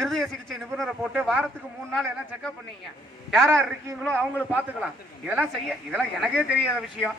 இருதய சிகிச்சை நிபுணரை போட்டு வாரத்துக்கு மூணு நாள் எல்லாம் செக்அப் பண்ணீங்க. யார் யார் இருக்கீங்களோ அவங்கள பார்த்துக்கலாம். இதெல்லாம் செய்ய இதெல்லாம் எனக்கே தெரியாத விஷயம்.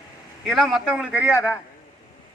இதெல்லாம் மற்றவங்களுக்கு தெரியாதா?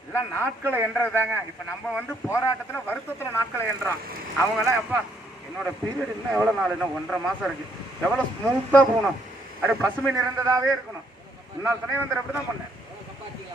இதெல்லாம் நாட்களை என்றதாங்க இப்போ நம்ம வந்து போராட்டத்தில் வருத்தத்தில் நாட்களை என்றோம். அவங்கெல்லாம் எப்பா என்னோட பீரியட் இன்னும் எவ்வளோ நாள்? இன்னும் ஒன்றரை மாதம் இருக்கு. எவ்வளோ ஸ்மூத்தாக போகணும். அப்படியே பசுமை நிறைந்ததாகவே இருக்கணும். முன்னாள் துணைவேந்தர் அப்படி தான் பண்ணேன்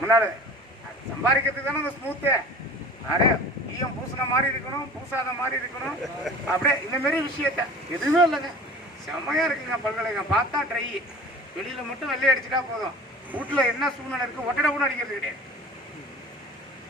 முன்னாள் சம்பாதிக்கிறதுக்கு தானே அந்த அரே ஈயம் பூசின மாதிரி இருக்கணும் பூசாத மாதிரி இருக்கணும். அப்படியே இந்த மாதிரி விஷயத்த எதுவுமே இல்லைங்க. செம்மையா இருக்குங்க பல்கலைக்கழகம். பார்த்தா ட்ரை வெளியில மட்டும் வெள்ளை அடிச்சுட்டா போதும். வீட்டுல என்ன சூழ்நிலை இருக்கு? ஒட்டடை கூட அடிக்கிறது கிடையாது.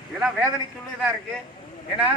இதெல்லாம் வேதனைக்குள்ளதான் இருக்கு. ஏன்னா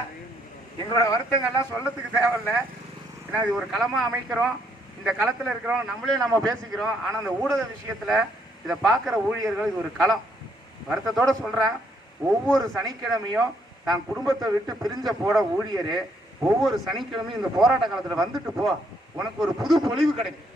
எங்களோட வருத்தங்கள்லாம் சொல்லத்துக்கு தேவையில்லை. ஏன்னா இது ஒரு களமா அமைக்கிறோம். இந்த களத்துல இருக்கிறோம் நம்மளே நம்ம பேசிக்கிறோம். ஆனா அந்த ஊடக விஷயத்துல இதை பார்க்குற ஊழியர்கள் இது ஒரு களம். வருத்தத்தோட சொல்றேன். ஒவ்வொரு சனிக்கிழமையும் தான் குடும்பத்தை விட்டு பிரிஞ்ச போட ஊழியர் ஒவ்வொரு சனிக்கிழமையும் இந்த போராட்ட காலத்தில் வந்துட்டு போ. உனக்கு ஒரு புது பொலிவு கிடைக்கும்.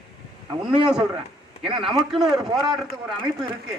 நான் உண்மையாக சொல்கிறேன் ஏன்னா நமக்குன்னு ஒரு போராடுறதுக்கு ஒரு அமைப்பு இருக்குது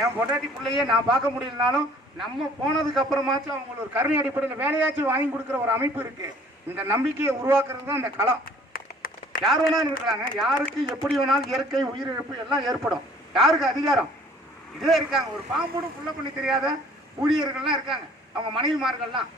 என் பொட்டாட்டி பிள்ளையே நான் பார்க்க முடியலனாலும் நம்ம போனதுக்கு அப்புறமாச்சும் அவங்களுக்கு ஒரு கருணை அடிப்படையில் வேலையாச்சும் வாங்கி கொடுக்குற ஒரு அமைப்பு இருக்குது இந்த நம்பிக்கையை உருவாக்குறது தான் இந்த களம். யார் வேணாலும் இருக்கிறாங்க யாருக்கு எப்படி வேணாலும் இயற்கை உயிரிழப்பு எல்லாம் ஏற்படும். யாருக்கு அதிகாரம்? இதே இருக்காங்க. ஒரு பாம்போடு புள்ள பண்ணி தெரியாத ஊழியர்கள்லாம் இருக்காங்க. அவங்க மனைவிமார்கள்லாம்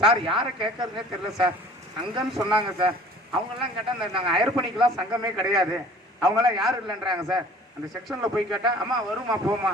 சார் யாரை கேட்கறதுனே தெரியல சார். சங்கம்னு சொன்னாங்க சார். அவங்கெல்லாம் கேட்டால் இந்த நாங்கள் ஹயர் பண்ணிக்கலாம் சங்கமே கிடையாது. அவங்கெல்லாம் யாரும் இல்லைன்றாங்க சார். அந்த செக்ஷனில் போய் கேட்டால் அம்மா வருமா போமா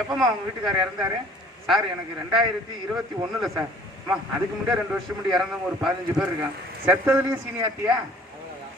எப்போம்மா அவங்க வீட்டுக்காரர் இறந்தாரு? சார் எனக்கு ரெண்டாயிரத்தி இருபத்தி ஒன்றில் சார். அம்மா அதுக்கு முன்னாடி ரெண்டு வருஷம் முன்னாடி இறந்தவங்க ஒரு பதினஞ்சு பேர் இருக்காங்க. செத்ததுலேயும் சீனியாத்தியா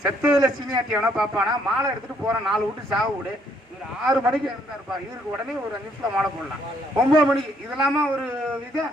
செத்ததில் சீனியாட்டி எவனா பார்ப்பானா? மாலை எடுத்துகிட்டு போகிறான் நாலு விட்டு சாவு விடு. இவர் ஆறு மணிக்கு இறந்தாருப்பா. இவருக்கு உடனே ஒரு அஞ்சு நிமிஷத்தில் மாலை போடலாம். ஒம்பது மணிக்கு இதெல்லாமா ஒரு இது?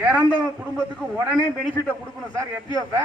இறந்தவங்க குடும்பத்துக்கு உடனே பெனிஃபிட்டை கொடுக்கணும் சார் எஃபிஎஃப்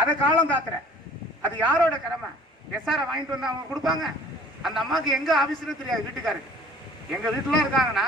அதை காலம் காத்துறேன். அது யாரோட கடமை? எஸ்ஆரை வாங்கிட்டு வந்து அவங்க கொடுப்பாங்க. அந்த அம்மாவுக்கு எங்கே ஆஃபீஸ்னு தெரியாது வீட்டுக்காருக்கு எங்கள் வீட்டிலாம் இருக்காங்கன்னா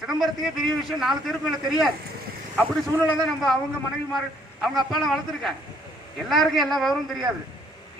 சிதம்பரத்தையே பெரிய விஷயம் நாலு தெருப்பில் தெரியாது. அப்படி சூழ்நிலை தான் நம்ம அவங்க மனைவிமார் அவங்க அப்பாலாம் வளர்த்துருக்காங்க. எல்லாருக்கும் எல்லா விவரமும் தெரியாது.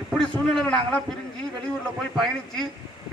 இப்படி சூழ்நிலையில் நாங்களாம் பிரிஞ்சு வெளியூரில் போய் பயணித்து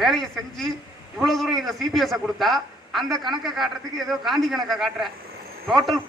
வேலையை செஞ்சு இவ்வளோ தூரம் எங்கள் சிபிஎஸ்ஸை கொடுத்தா அந்த கணக்கை காட்டுறதுக்கு ஏதோ காந்தி கணக்கை காட்டுறேன். டோட்டல்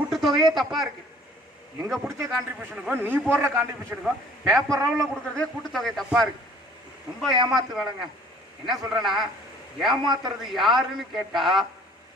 கூட்டுத்தொகையே தப்பாக இருக்குது எங்கே பிடிச்ச கான்ட்ரிபியூஷனுக்கும் நீ போடுற கான்ட்ரிபியூஷனுக்கும் பேப்பர் ரவுண்டில் கொடுக்குறதே கூட்டுத்தொகை தப்பாக இருக்குது ரொம்ப ஏமாத்து வேலைங்க. என்ன சொல்கிறேன்னா ஏமாத்துறது யாருன்னு கேட்டால்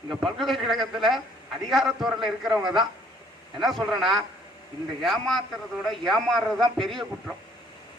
இங்கே பல்கலைக்கழகத்தில் அதிகாரத்துறையில் இருக்கிறவங்க தான். என்ன சொல்கிறேன்னா இந்த ஏமாத்துறதோட ஏமாறுறது தான் பெரிய குற்றம்.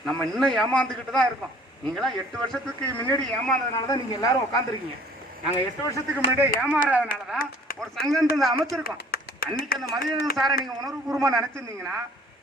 நம்ம இன்னும் ஏமாந்துக்கிட்டு தான் இருக்கோம். நீங்களாம் எட்டு வருஷத்துக்கு முன்னாடி ஏமாறதுனால தான் நீங்கள் எல்லாரும் உட்காந்துருக்கீங்க நாங்கள் எட்டு வருஷத்துக்கு முன்னாடியே ஏமாறாதனால தான் ஒரு சங்கம் அமைச்சிருக்கோம். அன்னைக்கு அந்த மதியம் சாரை நீங்கள் உணர்வுபூர்வமாக நினச்சிருந்தீங்கன்னா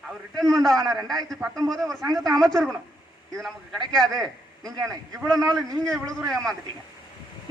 அவர் ரிட்டைர்மெண்ட் ஆன ரெண்டாயிரத்தி பத்தொம்போதே ஒரு சங்கத்தை அமைச்சிருக்கணும். இது நமக்கு கிடைக்காது. நீங்கள் என்ன இவ்வளோ நாள் நீங்கள் இவ்வளோ தூரம் ஏமாந்துட்டீங்க.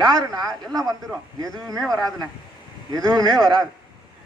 யாருன்னா எல்லாம் வந்துடும் எதுவுமே வராதுண்ணே. எதுவுமே வராது.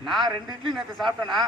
நான் ரெண்டு இட்லி நேற்று சாப்பிட்டேன்னா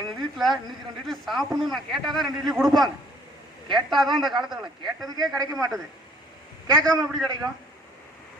எங்கள் வீட்டில் இன்னைக்கு ரெண்டு இட்லி சாப்பிடணும்னு நான் கேட்டால் தான் ரெண்டு இட்லி கொடுப்பாங்க. கேட்டால் தான் அந்த காலத்தில் கேட்டதுக்கே கிடைக்க மாட்டுது. கேட்காம எப்படி கிடைக்கும்?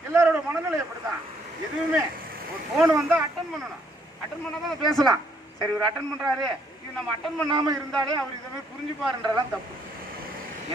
எல்லாரோட மனநிலை எப்படி தான் எதுவுமே. ஒரு ஃபோன் வந்தால் அட்டன் பண்ணணும். அட்டன் பண்ணால் தான் பேசலாம். சரி இவர் அட்டன் பண்ணுறாரு இது நம்ம அட்டன் பண்ணாமல் இருந்தாலே அவர் இதை மாதிரி புரிஞ்சுப்பாருன்றதெல்லாம் தப்பு.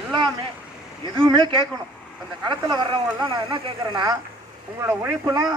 எல்லாமே எதுவுமே கேட்கணும். அந்த களத்தில் வர்றவங்கெல்லாம் நான் என்ன கேட்குறேன்னா உங்களோட உழைப்புலாம்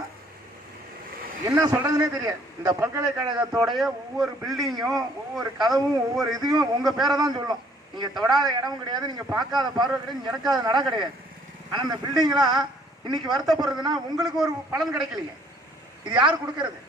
என்ன சொல்கிறதுனே தெரியாது. இந்த பல்கலைக்கழகத்தோடைய ஒவ்வொரு பில்டிங்கும் ஒவ்வொரு கதவும் ஒவ்வொரு இதுவும் உங்கள் பேரை தான் சொல்லும். நீங்கள் தொடாத இடமும் கிடையாது நீங்கள் பார்க்காத பார்வை கிடையாது இறக்காத நட கிடையாது. ஆனால் இந்த பில்டிங்லாம் இன்றைக்கி வருத்தப்படுறதுன்னா உங்களுக்கு ஒரு பலன் கிடைக்கலையே. இது யார் கொடுக்கறது?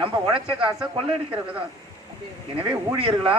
நம்ம உழைச்ச காசை கொள்ளையடிக்கிற விதம். எனவே ஊழியர்களா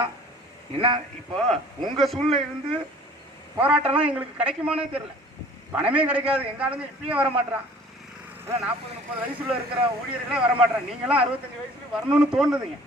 என்ன இப்போ உங்க சூழ்நிலை இருந்து போராட்டம்லாம் எங்களுக்கு கிடைக்குமானே தெரியல. பணமே கிடைக்காது. எங்காலும் இப்பயே வர மாட்டான் அதான் நாற்பது முப்பது வயசுல இருக்கிற ஊழியர்களே வரமாட்டான் நீங்களாம் அறுபத்தஞ்சு வயசுல வரணும்னு தோணுதுங்க.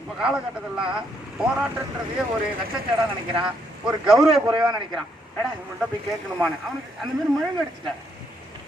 இப்போ காலகட்டத்திலாம் போராட்டன்றதே ஒரு கச்சக்கேடா நினைக்கிறான். ஒரு கௌரவ குறைவாக நினைக்கிறான். ஏடா இவங்கள்ட்ட போய் கேட்கணுமான்னு. அவனுக்கு அந்த மாதிரி முழுங்க அடிச்சுட்டார்.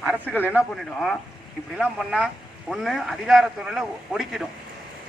அரசுகள் என்ன பண்ணிடும்? இப்படிலாம் பண்ணால் ஒன்று அதிகாரத்துறையில் ஒடுக்கிடும்.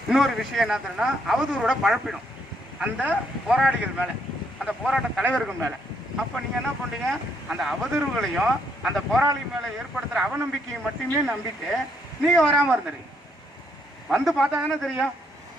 இன்னொரு விஷயம் என்ன தெரியும்னா அவதூறோட பழப்பிடும். அந்த போராளிகள் மேலே அந்த போராட்ட தலைவர்கள் மேலே. அப்போ நீங்கள் என்ன பண்ணுறீங்க அந்த அவதூறுகளையும் அந்த போராளி மேலே ஏற்படுத்துகிற அவநம்பிக்கையை மட்டுமே நம்பிட்டு நீங்கள் வராமல் இருந்துருங்க வந்து பார்த்தா தானே தெரியும்.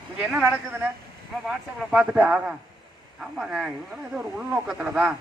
இங்கே என்ன நடக்குதுன்னு? நம்ம வாட்ஸ்அப்பில் பார்த்துட்டு ஆகா ஆமாங்க இவங்கெல்லாம் ஏதோ ஒரு உள்நோக்கத்தில் தான்.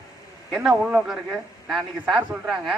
என்ன உள்நோக்கம் இருக்குது நான் இன்னைக்கு சார் சொல்கிறாங்க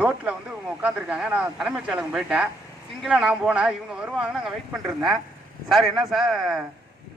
ரோட்டில் வந்து இவங்க உட்காந்துருக்காங்க நான் தலைமைச் செயலகம் போயிட்டேன். சிங்கிளாக நான் போனேன். இவங்க வருவாங்கன்னு அங்கே வெயிட் பண்ணிருந்தேன் சார் என்ன சார்?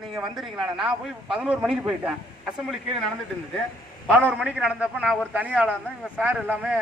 நீங்கள் வந்துடுறீங்களா நான் போய் பதினோரு மணிக்கு போயிட்டேன். அசம்பிளி கீழே நடந்துட்டு இருந்தது. பதினோரு மணிக்கு நடந்தப்போ நான் ஒரு தனியாளாக இருந்தேன். இவங்க சார் எல்லாமே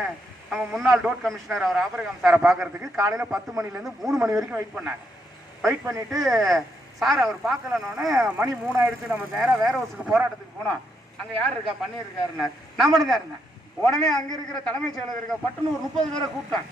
நம்ம முன்னாள் டோட் கமிஷனர் அவர் ஆபரகம் சாரை பார்க்கறதுக்கு காலையில் பத்து மணிலேருந்து மூணு மணி வரைக்கும் வெயிட் பண்ணாங்க வெயிட் பண்ணிவிட்டு சார் அவர் பார்க்கலன்னொடனே மணி மூணாயிடுச்சு. நம்ம நேராக வேற ஹவுஸுக்கு போராட்டத்துக்கு போனோம். அங்கே யார் இருக்கா? பண்ணியிருக்காருன்னார் நான் மட்டும் இருந்தேன். உடனே அங்கே இருக்கிற தலைமைச் செயலர் இருக்க பட்டுன்னு ஒரு முப்பது பேரை கூப்பிட்டாங்க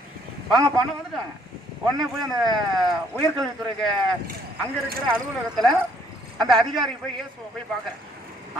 வாங்க பண்ண வந்துட்டாங்க. உடனே போய் அந்த உயர்கல்வித்துறைக்கு அங்கே இருக்கிற அலுவலகத்தில் அந்த அதிகாரி போய் இயேசுவை போய் பார்க்குறேன்.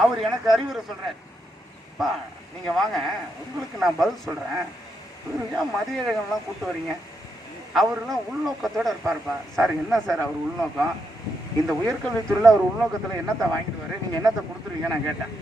அவர் எனக்கு அறிவுரை சொல்கிறார் அப்பா நீங்கள் வாங்க. உங்களுக்கு நான் பதில் சொல்கிறேன் ஏன் மதியழகம்லாம் கூப்பிட்டு வரீங்க? அவர்லாம் உள்நோக்கத்தோடு இருப்பார்ப்பா. சார் என்ன சார் அவர் உள்நோக்கம்? இந்த உயர்கல்வித்துறையில் அவர் உள்நோக்கத்தில் என்னத்தை வாங்கிட்டு வர நீங்கள் என்னத்தை கொடுத்துருவீங்க நான் கேட்டேன்.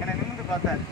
என்னை நிமிந்து பார்த்தாரு.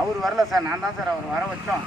அவர் வரல சார். நான் தான் சார் அவர் வர வச்சோம்.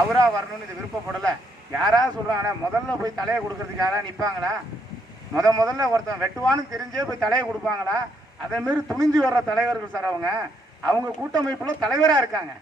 அவராக வரணும்னு இது விருப்பப்படலை. யாரா சொல்கிறாங்க முதல்ல போய் தலையை கொடுக்கறதுக்கு யாரா நிற்பாங்களா முத முதல்ல ஒருத்தன் வெட்டுவான்னு தெரிஞ்சே போய் தலையை கொடுப்பாங்களா? அதே துணிஞ்சு வர்ற தலைவர்கள் சார் அவங்க அவங்க கூட்டமைப்புல தலைவராக இருக்காங்க.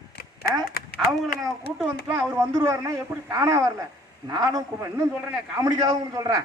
அவங்கள நான் கூட்டு வந்துட்டோம் அவர் வந்துருவாருன்னா எப்படி? தானா வரல. நானும் கும இன்னும் சொல்கிறேனே காமெடிக்காகவும் சொல்கிறேன்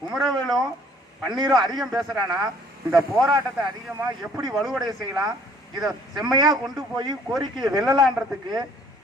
குமரவேலும் பன்னீரும் அதிகம் பேசுகிறானா இந்த போராட்டத்தை அதிகமாக எப்படி வலுவடைய செய்யலாம்? இதை செம்மையாக கொண்டு போய் கோரிக்கையை வெல்லலான்றதுக்கு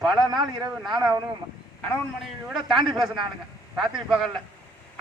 பல நாள் இரவு நானும் அவனும் கணவன் மனைவியை விட தாண்டி பேசினானுங்க ராத்திரி பகலில்.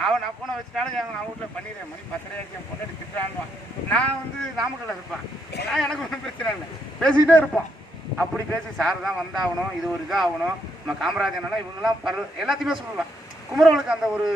அவன் நான் போன வச்சுட்டாலும் அவன் வீட்டில் பண்ணிடுறேன். மணி பத்தரையாச்சு என் பொண்ணு திட்டுறான்வான் நான் வந்து நாமக்கல்ல இருப்பேன். நான் எனக்கு ஒன்றும் பிரச்சனை இல்லை. பேசிக்கிட்டே இருப்போம். அப்படி பேசி சார் தான் வந்தாகணும் இது ஒரு இதாகணும். நம்ம காமராஜனால இவங்கெல்லாம் பல எல்லாத்தையுமே சொல்லுவேன் குமரவளுக்கு அந்த ஒரு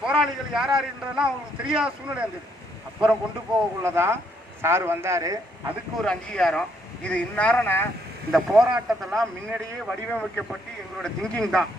போராளிகள் யார் யாருன்றதெல்லாம் அவங்களுக்கு தெரியாத சூழ்நிலை இருந்தது. அப்புறம் கொண்டு போகக்குள்ளதான் சார் வந்தார். அதுக்கு ஒரு அங்கீகாரம். இது இந்நேரம் நான் இந்த போராட்டத்தெல்லாம் முன்னாடியே வடிவமைக்கப்பட்டு எங்களோட திங்கிங் தான்.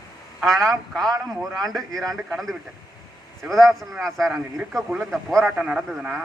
ஆனால் காலம் ஒரு ஆண்டு ஈராண்டு கடந்து விட்டது. சிவதாசன் சார் அங்கே இருக்கக்குள்ள இந்த போராட்டம் நடந்ததுன்னா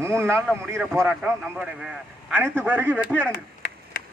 மூணு நாளில் முடிகிற போராட்டம் நம்மளுடைய வே- அனைத்து கோரிக்கையும் வெற்றி அடைஞ்சிருக்கு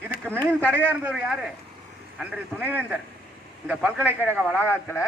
இதுக்கு மெயின் தடையாக இருந்தவர் யார்? அன்றைய துணைவேந்தர். இந்த பல்கலைக்கழக வளாகத்தில்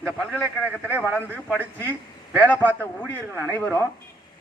இந்த பல்கலைக்கழகத்திலே வளர்ந்து படித்து வேலை பார்த்த ஊழியர்கள் அனைவரும்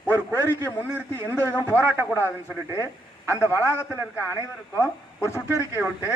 ஒரு கோரிக்கையை முன்னிறுத்தி எந்த விதம் போராட்டக்கூடாதுன்னு சொல்லிட்டு அந்த வளாகத்தில் இருக்க அனைவருக்கும் ஒரு சுற்றறிக்கை விட்டு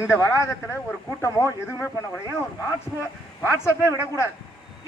இந்த வளாகத்தில் ஒரு கூட்டமோ எதுவுமே பண்ணக்கூடாது. ஏன்னா ஒரு வாட்ஸ்அப் வாட்ஸ்அப்பே விடக்கூடாது.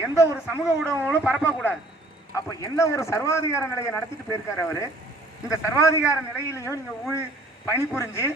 எந்த ஒரு சமூக ஊடகங்களும் பரப்பக்கூடாது. அப்போ என்ன ஒரு சர்வாதிகார நிலையை நடத்திட்டு போயிருக்காரு அவர்? இந்த சர்வாதிகார நிலையிலையும் நீங்கள் ஊழி பணிபுரிஞ்சு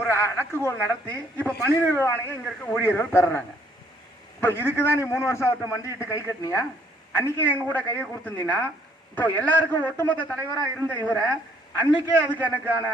ஒரு அடக்குகோல் நடத்தி இப்போ பணி நிறைவு ஆணையம் இங்கே இருக்க ஊழியர்கள் பெறுறாங்க. இப்போ இதுக்கு தான் நீ மூணு வருஷம் அவர்கிட்ட மண்டிட்டு கை கட்டினியா? அன்றைக்கி எங்கள் கூட கையை கொடுத்துருந்தீங்கன்னா இப்போ எல்லாருக்கும் ஒட்டுமொத்த தலைவராக இருந்த இவரை அன்னைக்கே அதுக்கு எனக்கான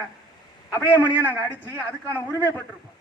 அபயமணியை நாங்கள் அடித்து அதுக்கான உரிமை பெற்றிருப்போம்.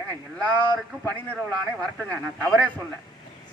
ஏங்க எல்லாருக்கும் பணி நிறுவல் ஆணை வரட்டுங்க நான் தவறே சொல்ல.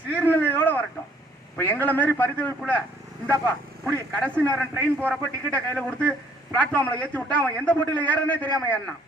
சீர்நிலையோடு வரட்டும். இப்போ எங்களை மாரி பரிதவிப்பில் இந்தாப்பா புரிய கடைசி நேரம் ட்ரெயின் போகிறப்ப டிக்கெட்டை கையில் கொடுத்து பிளாட்ஃபார்மில் ஏற்றி விட்டா அவன் எந்த போட்டியில் ஏறனே தெரியாமல் ஏறினான்.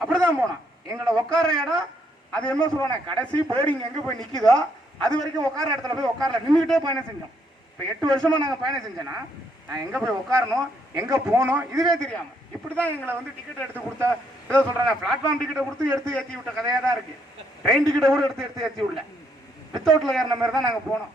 அப்படிதான் போனான். எங்களை உட்கார இடம் அது என்ன சொல்லுவானே கடைசி போர்டிங் எங்கே போய் நிற்குதோ அது வரைக்கும் உட்கார இடத்துல போய் உட்காரல. நின்றுக்கிட்டே பயணம் செஞ்சோம். இப்போ எட்டு வருஷமாக நாங்கள் பயணம் செஞ்சோன்னா நான் எங்கே போய் உட்காரணும்? எங்கே போகணும்? இதுவே தெரியாமல் இப்படி தான் எங்களை வந்து டிக்கெட் எடுத்து கொடுத்தா ஏதோ சொல்கிறாங்க பிளாட்ஃபார்ம் டிக்கெட்டை கொடுத்து எடுத்து ஏற்றி விட்ட கதையாக தான் இருக்குது ட்ரெயின் டிக்கெட்டை கூட எடுத்து எடுத்து ஏற்றி விடல. வித்தவுட்ல ஏறின மாதிரி தான் நாங்கள் போனோம்.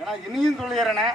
ஏன்னா இனியும் சொல்லிடுறேனே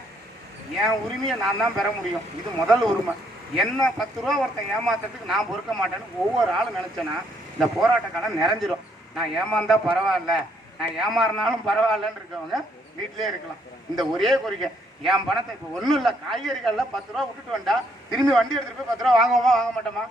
என் உரிமையை நான் தான் பெற முடியும். இது முதல் உரிமை. என்ன பத்து ரூபா ஒருத்தன் ஏமாத்துறதுக்கு நான் பொறுக்க மாட்டேன்னு ஒவ்வொரு ஆளும் நினச்சேன்னா இந்த போராட்ட காலம் நிறைஞ்சிரும். நான் ஏமாந்தா பரவாயில்ல. நான் ஏமாறினாலும் பரவாயில்லன்னு இருக்கவங்க வீட்டிலே இருக்கலாம். இந்த ஒரே கோரிக்கை. என் பணத்தை இப்போ ஒன்றும் இல்லை காய்கறிகளில் பத்து ரூபா விட்டுட்டு வந்தா திரும்பி வண்டி எடுத்துகிட்டு போய் பத்து ரூபா வாங்குவோமா வாங்க மாட்டோமா?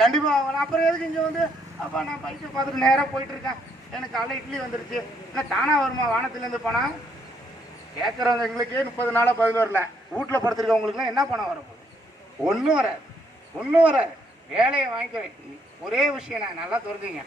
கண்டிப்பாக வாங்கலாம். அப்புறம் எதுக்கு இங்கே வந்து அப்பா நான் பைக்கை பார்த்துட்டு நேராக போயிட்டு இருக்கேன். எனக்கு காலைல இட்லி வந்துருச்சு. என்ன தானா வருமா? வானத்துலேருந்து பணம் கேட்குறவங்களுக்கே முப்பது நாளாக பதில் வரல. வீட்டில் படுத்துருக்கவங்களுக்குலாம் என்ன பணம் வர ஒன்றும் வராது. ஒன்றும் வராது. வேலையை வாங்கிக்கிறேன் ஒரே விஷயம் நான் நல்லா தெரிஞ்சுங்க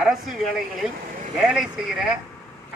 அரசு வேலைகளில் வேலை செய்கிற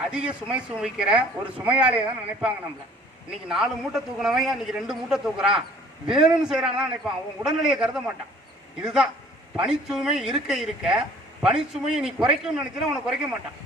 அதிக சுமை சுமைக்கிற ஒரு சுமையாளியை தான் நினைப்பாங்க நம்மள. இன்னைக்கு நாலு மூட்டை தூக்குனவன் இன்னைக்கு ரெண்டு மூட்டை தூக்குறான்? வேணும்னு செய்கிறாங்கன்னா நினைப்பான். அவன் உடல்நிலையை கருத மாட்டான். இதுதான். பனிச்சுமை இருக்க இருக்க பனிச்சுமையை நீ குறைக்கணும்னு நினைச்சா அவனை குறைக்க மாட்டான்.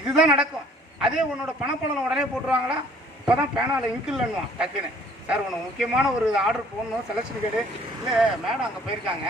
இதுதான் நடக்கும். அதே உன்னோட பணப்பணம் உடனே போட்டுருவாங்களா? இப்போதான் பேனால இங்கிள்ன்னுவான் டக்குன்னு. சார் உனக்கு முக்கியமான ஒரு ஆர்டர் போடணும் செலெக்ஷன் கேடு. இல்லை மேடம் அங்கே போயிருக்காங்க.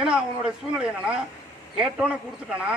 ஏன்னா அவனோட சூழ்நிலை என்னன்னா கேட்டோன்னு கொடுத்துட்டோன்னா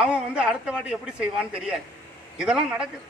அவன் வந்து அடுத்த வாட்டி எப்படி செய்வான்னு தெரியாது. இதெல்லாம் நடக்குது.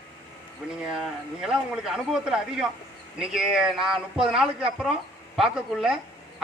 இப்போ நீங்கள் நீங்களாம் உங்களுக்கு அனுபவத்தில் அதிகம். இன்னைக்கு நான் முப்பது நாளுக்கு அப்புறம் பார்க்கக்குள்ள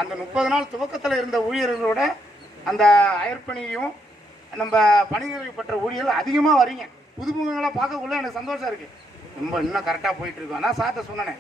அந்த முப்பது நாள் துவக்கத்தில் இருந்த ஊழியர்களோட அந்த அயற்பணியும் நம்ம பணிநிறைவு பெற்ற ஊழியர்கள் அதிகமாக வரீங்க. புதுமுகங்களாக பார்க்கக்குள்ள எனக்கு சந்தோஷம் இருக்குது ரொம்ப இன்னும் கரெக்டாக போயிட்டுருக்கோம் நான் சார்ட்ட சொன்னேனே.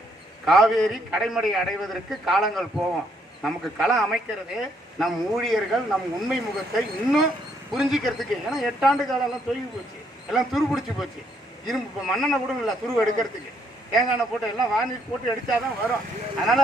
காவேரி கடைமடை அடைவதற்கு காலங்கள் போகும். நமக்கு களம் அமைக்கிறது நம் ஊழியர்கள் நம் உண்மை முகத்தை இன்னும் புரிஞ்சிக்கிறதுக்கு. ஏன்னா எட்டாண்டு காலம் எல்லாம் தொய்வு போச்சு. எல்லாம் துரு பிடிச்சி போச்சு. இரும்பு இப்போ மண்ணெண்ணை கூட இல்லை துருவு எடுக்கிறதுக்கு. தேங்காய் எண்ணெய் போட்டு எல்லாம் வாங்கி போட்டு அடித்தாதான் வரும். அதனால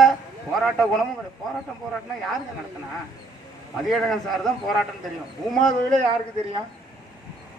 போராட்ட குணமும் கிடையாது. போராட்டம் போராட்டம்னா யாருங்க நடத்தினா மதியழகன் சார் தான் போராட்டம் தெரியும். பூமா யாருக்கு தெரியும்?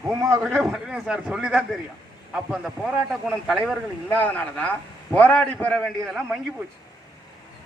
பூமா கோயிலே மதியழகன் சார் சொல்லி தான் தெரியும். அப்போ அந்த போராட்ட குணம் தலைவர்கள் இல்லாதனால தான் போராடி பெற வேண்டியதெல்லாம் மங்கி போச்சு.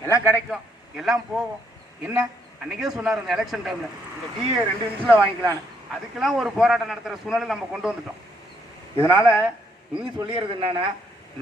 எல்லாம் கிடைக்கும். எல்லாம் போகும். என்ன? அன்றைக்கே சொன்னார் அந்த எலெக்ஷன் டைமில் இந்த டிஏ ரெண்டு நிமிஷத்தில் வாங்கிக்கலான்னு அதுக்கெல்லாம் ஒரு போராட்டம் நடத்துகிற சூழ்நிலை நம்ம கொண்டு வந்துட்டோம். இதனால் இன்னும் சொல்லிடுறது என்னென்னா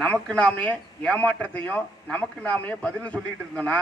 நமக்கு நாமே ஏமாற்றத்தையும் நமக்கு நாமே பதில் சொல்லிகிட்டு இருந்தோம்னா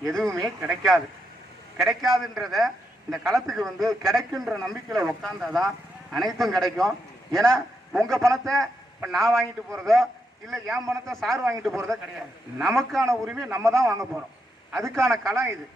எதுவுமே கிடைக்காது. கிடைக்காதுன்றத இந்த களத்துக்கு வந்து கிடைக்குன்ற நம்பிக்கையில் உட்காந்தா தான் அனைத்தும் கிடைக்கும். ஏன்னா உங்கள் பணத்தை இப்போ நான் வாங்கிட்டு போகிறதோ இல்லை என் பணத்தை சார் வாங்கிட்டு போகிறதோ கிடையாது. நமக்கான உரிமை நம்ம தான் வாங்க போகிறோம் அதுக்கான களம் இது.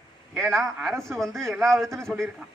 ஏன்னா அரசு வந்து எல்லா விதத்துலையும் சொல்லியிருக்கான்.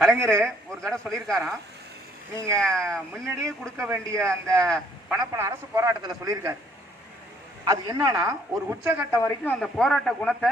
கலைஞர் ஒரு தடவை சொல்லியிருக்காராம். நீங்கள் முன்னாடியே கொடுக்க வேண்டிய அந்த பணப்பணம் அரசு போராட்டத்தில் சொல்லியிருக்காரு. அது என்னன்னா ஒரு உச்சகட்டம் வரைக்கும் அந்த போராட்ட குணத்தை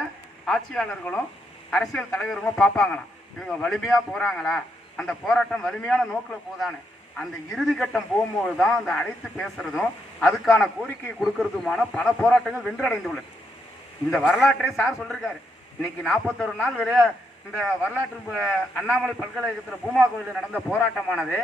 ஆட்சியாளர்களும் அரசியல் தலைவர்களும் பார்ப்பாங்களாம். இவங்க வலிமையாக போகிறாங்களா அந்த போராட்டம் வலிமையான நோக்கில் போதானே அந்த இறுதி கட்டம் போகும்போது தான் அந்த அழைத்து பேசுறதும் அதுக்கான கோரிக்கையை கொடுக்கறதுமான பல போராட்டங்கள் வென்றடைந்துள்ளது. இந்த வரலாற்றை சார் சொல்லியிருக்காரு இன்னைக்கு நாற்பத்தொரு நாள் விளையா இந்த வரலாற்று அண்ணாமலை பல்கலைக்கழகத்தில் பூமா கோயிலில் நடந்த போராட்டமானது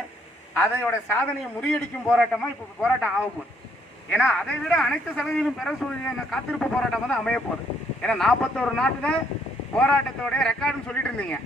அதையோட சாதனையை முறியடிக்கும் போராட்டமாக இப்போ போராட்டம் ஆக போகுது. ஏன்னா அதை விட அனைத்து சலுகைகளும் பெற சூழ்நிலை காத்திருப்பு போராட்டம் வந்து அமைய போகுது. ஏன்னா நாற்பத்தோரு நாட்டில் போராட்டத்தோடைய ரெக்கார்டுன்னு சொல்லிட்டு இருந்தீங்க.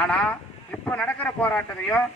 ஆனால் இப்போ நடக்கிற போராட்டத்தையும்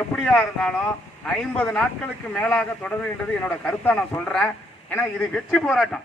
எப்படியா இருந்தாலும் ஐம்பது நாட்களுக்கு மேலாக தொடருகின்றது என்னோட கருத்தாக நான் சொல்கிறேன் ஏன்னா இது வெற்றி போராட்டம்.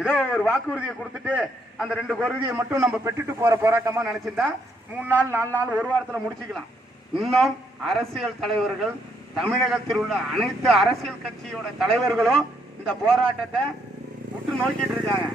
ஏதோ ஒரு வாக்குறுதியை கொடுத்துட்டு அந்த ரெண்டு குருதியை மட்டும் நம்ம பெற்றுட்டு போற போராட்டமா நினைச்சிருந்தா மூணு நாள் நாலு நாள் ஒரு வாரத்துல முடிச்சுக்கலாம். இன்னும் அரசியல் தலைவர்கள் தமிழகத்தில் உள்ள அனைத்து அரசியல் கட்சியோட தலைவர்களும் இந்த போராட்டத்தை உற்று நோக்கிட்டு இருக்காங்க.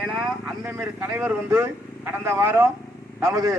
ஏன்னா அந்த மாரி தலைவர் வந்து கடந்த வாரம் நமது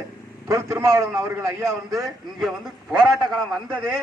தொல் திருமாவளவன் அவர்கள் ஐயா வந்து இங்க வந்து போராட்ட காலம் வந்ததே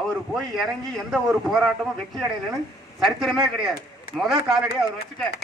அவர் போய் இறங்கி எந்த ஒரு போராட்டமும் வெற்றி அடையலன்னு சரித்திரமே கிடையாது. முத காலடி அவர் வச்சுட்டார்.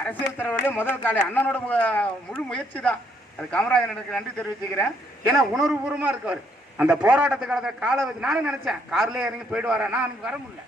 அரசியல் தலைவர்களே முதல் காலை அண்ணனோட மு- முழு முயற்சி தான் அது காமராஜனுக்கு நன்றி தெரிவிச்சுக்கிறேன். ஏன்னா உணர்வுபூர்வமாக இருக்கவர். அந்த போராட்டத்துக்கு கடந்த காலை வச்சு நானும் நினச்சேன் கார்லேயே இறங்கி போயிடுவாரா? நான் அன்னைக்கு வர முடியல.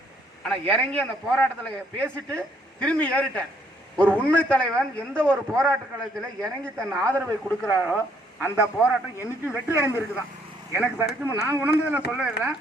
ஆனால் இறங்கி அந்த போராட்டத்தில் பேசிட்டு திரும்பி ஏறிட்டார் ஒரு உண்மை தலைவன் எந்த ஒரு போராட்ட களத்தில் இறங்கி தன் ஆதரவை கொடுக்குறாரோ அந்த போராட்டம் என்றைக்கும் வெற்றி அடைந்திருக்குதான். எனக்கு சரிக்கும் நான் உணர்ந்ததில் சொல்லிடுறேன்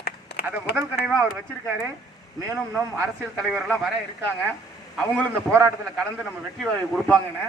அதை முதல் கடையமாக அவர் வச்சிருக்காரு. மேலும் இன்னும் அரசியல் தலைவர்கள்லாம் வர இருக்காங்க. அவங்களும் இந்த போராட்டத்தில் கலந்து நம்ம வெற்றி வாகை கொடுப்பாங்கன்னு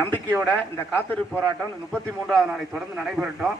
நம்பிக்கையோட இந்த காத்திருப்பு போராட்டம் முப்பத்தி மூன்றாவது நாளை தொடர்ந்து நடைபெறட்டும்.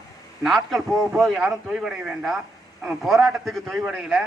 நாட்கள் போக போக யாரும் தொய்வடைய வேண்டாம். நம்ம போராட்டத்துக்கு தொய்வடையில.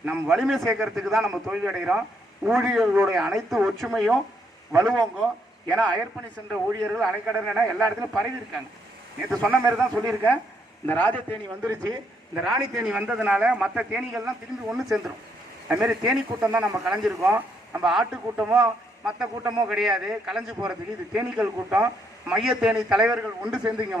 நம் வலிமை சேர்க்கறதுக்கு தான் நம்ம தொய்வடைகிறோம். ஊழியர்களுடைய அனைத்து ஒற்றுமையும் வலுவோங்கும். ஏன்னா அயற்பணி சென்ற ஊழியர்கள் அலைக்கடல் என எல்லா இடத்துலையும் பரவி இருக்காங்க. நேற்று சொன்ன மாதிரி தான் சொல்லியிருக்கேன். இந்த ராஜ தேனி வந்துருச்சு. இந்த ராணி தேனி வந்ததுனால மற்ற தேனீகள்லாம் திரும்பி ஒன்று சேர்ந்துரும். அதுமாரி தேனி கூட்டம் தான் நம்ம கலைஞ்சிருக்கோம். நம்ம ஆட்டு கூட்டமோ மற்ற கூட்டமோ கிடையாது. கலைஞ்சு போகிறதுக்கு இது தேனீக்கள் கூட்டம். மைய தேனி தலைவர்கள் ஒன்று சேர்ந்து இங்கே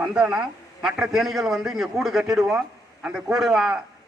வந்தோன்னா மற்ற தேனீகள் வந்து இங்கே கூடு கட்டிடுவோம். அந்த கூடு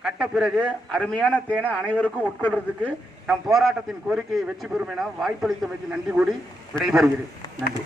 கட்ட பிறகு அருமையான தேனை அனைவருக்கும் உட்கொள்றதுக்கு நம் போராட்டத்தின் கோரிக்கையை வெற்றி பெறும் என வாய்ப்பளித்தமைக்கு நன்றி கூடி விடைபெறுகிறேன். நன்றி.